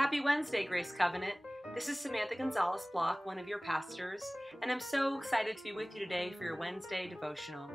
Happy Wednesday, Grace Covenant. This is Samantha Gonzalez Block, one of your pastors, and I'm so excited to be with you today for your Wednesday devotional.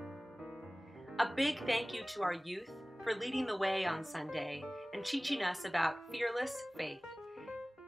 A big thank you to our youth for leading the way on Sunday and teaching us about fearless faith.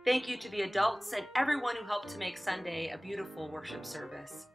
Thank you to the adults and everyone who helped to make Sunday a beautiful worship service.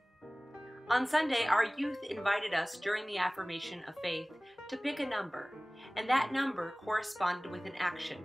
On Sunday, our youth invited us during the affirmation of faith to pick a number, and that number corresponded with an action,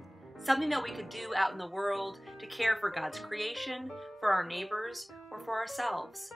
something that we could do out in the world to care for God's creation, for our neighbors, or for ourselves.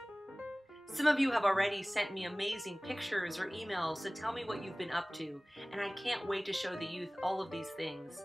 Some of you have already sent me amazing pictures or emails to tell me what you've been up to, and I can't wait to show the youth all of these things.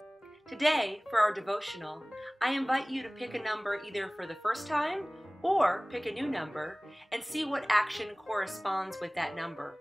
Today, for our devotional, I invite you to pick a number either for the first time or pick a new number and see what action corresponds with that number.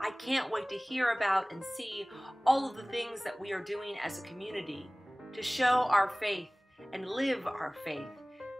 I can't wait to hear about and see all of the things that we are doing as a community to show our faith and live our faith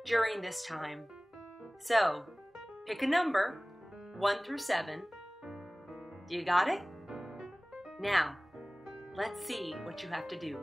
during this time. So, pick a number, 1 through 7. You got it? Now, let's see what you have to do.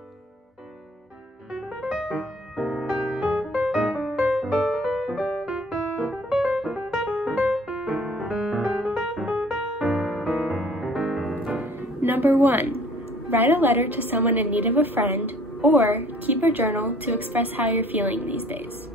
Number 1. Write a letter to someone in need of a friend, or keep a journal to express how you're feeling these days.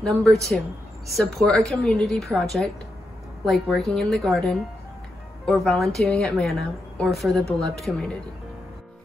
Number 2. Support a community project, like working in the garden, or volunteering at Manna, or for the beloved community.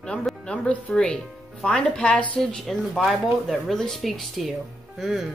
Number number 3. Find a passage in the Bible that really speaks to you. Hmm.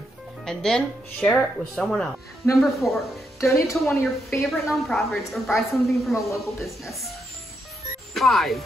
And then share it with someone else. Number four, donate to one of your favorite nonprofits or buy something from a local business. Five,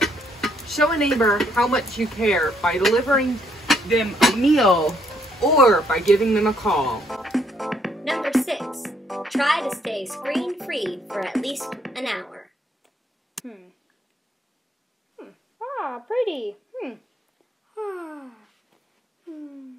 show a neighbor how much you care by delivering them a meal or by giving them a call. Number six, try to stay screen free for at least an hour. Hmm. Hmm. Ah, pretty. Hmm. Ah. Hmm.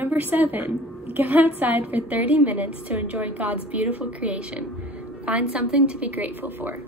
Number 7. Go outside for 30 minutes to enjoy God's beautiful creation. Find something to be grateful for.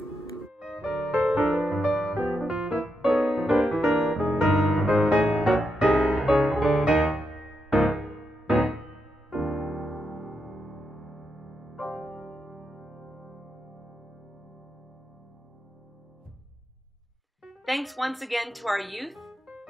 Thanks once again to our youth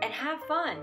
and have fun.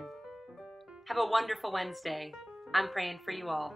Have a wonderful Wednesday. I'm praying for you all.